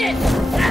shit!